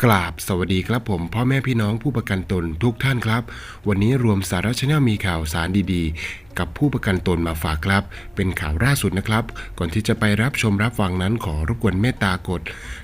กราบสวัสดีครับผม พ่อแม่พี่น้องผู้ประกันตนทุกท่านครับ วันนี้รวมสาระชแนลมีข่าวสารดีๆ กับผู้ประกันตนมาฝากครับ เป็นข่าวล่าสุดนะครับ ก่อนที่จะไปรับชมรับฟังนั้นขอรบกวนเมตตากด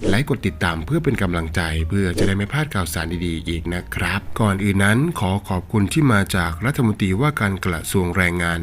ไลค์กดติดตามเพื่อเป็นกำลังใจ เพื่อจะได้ไม่พลาดข่าวสารดีๆ อีกนะครับ ก่อนอื่นนั้นขอขอบคุณที่มาจากรัฐมนตรีว่าการกระทรวงแรงงาน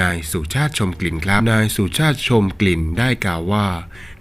นายสุชาติชมกลิ่นครับ นายสุชาติชมกลิ่นได้กล่าวว่า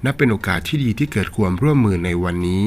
นับเป็นโอกาสที่ดีที่เกิดความร่วมมือในวันนี้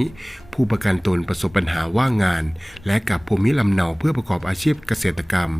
ผู้ประกันตนประสบปัญหาว่างงาน และกับภูมิลำเนาเพื่อประกอบอาชีพเกษตรกรรม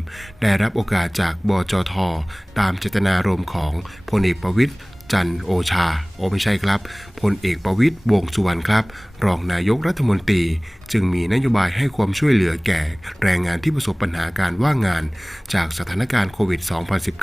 ได้รับโอกาสจากบจท ตามเจตนารมณ์ของพลเอกประวิตย จันโอชา โอไม่ใช่ครับ พลเอกประวิตยวงสุวรรณครับ รองนายกรัฐมนตรี จึงมีนโยบายให้ความช่วยเหลือแก่ แรงงานที่ประสบปัญหาการว่างงาน จากสถานการณ์โควิด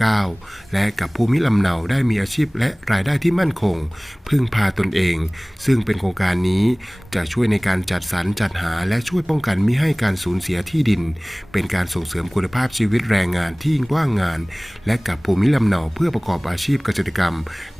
2019 และกับภูมิลำเนาได้มีอาชีพและรายได้ที่มั่นคง พึ่งพาตนเอง ซึ่งเป็นโครงการนี้จะช่วยในการจัดสรรจัดหาและช่วยป้องกันมิให้การสูญเสียที่ดิน เป็นการส่งเสริมคุณภาพชีวิตแรงงานที่ว่างงาน และกับภูมิลำเนาเพื่อประกอบอาชีพเกษตรกรรม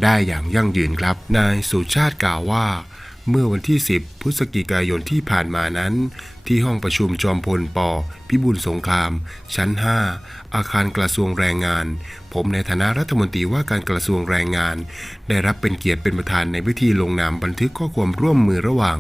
ได้อย่างยั่งยืนครับ นายสุชาติกล่าวว่า เมื่อวันที่ 10 พฤศจิกายนที่ผ่านมานั้นที่ห้องประชุมจอมพลป พิบูลสงคราม ชั้น 5 อาคารกระทรวงแรงงาน ผมในฐานะรัฐมนตรีว่าการกระทรวงแรงงาน ได้รับเป็นเกียรติเป็นประธานในพิธีลงนามบันทึกข้อความร่วมมือระหว่าง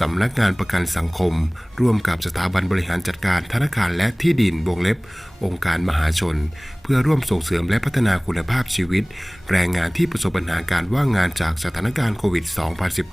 สำนักงานประกันสังคม ร่วมกับสถาบันบริหารจัดการธนาคารและที่ดินวงเล็บ องค์การมหาชน เพื่อร่วมส่งเสริมและพัฒนาคุณภาพชีวิต แรงงานที่ประสบปัญหาการว่างงานจากสถานการณ์โควิด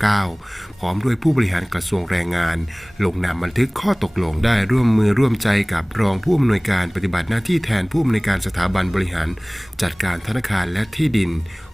2019 พร้อมด้วยผู้บริหารกระทรวงแรงงาน ลงนามบันทึกข้อตกลงได้ร่วมมือร่วมใจกับรองผู้อำนวยการปฏิบัติหน้าที่แทนผู้อำนวยการสถาบันบริหาร จัดการธนาคารและที่ดิน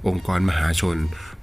องค์กรมหาชน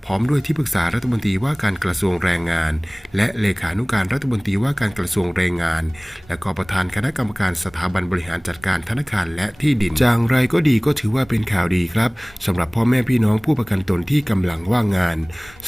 พร้อมด้วยที่ปรึกษารัฐมนตรีว่าการกระทรวงแรงงาน และเลขานุการรัฐมนตรีว่าการกระทรวงแรงงาน และก็ประธานคณะกรรมการสถาบันบริหารจัดการธนาคารและที่ดินจางไรก็ดีก็ถือว่าเป็นข่าวดีครับสำหรับพ่อแม่พี่น้องผู้ประกันตนที่กำลังว่างงาน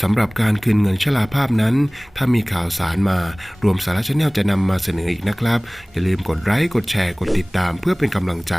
สำหรับการคืนเงินชราภาพนั้น ถ้ามีข่าวสารมา รวมสาระชแนลจะนำมาเสนออีกนะครับ อย่าลืมกดไลค์กดแชร์กดติดตาม เพื่อเป็นกำลังใจ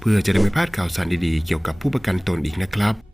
เพื่อจะได้ไม่พลาดข่าวสารดีๆ เกี่ยวกับผู้ประกันตนอีกนะครับ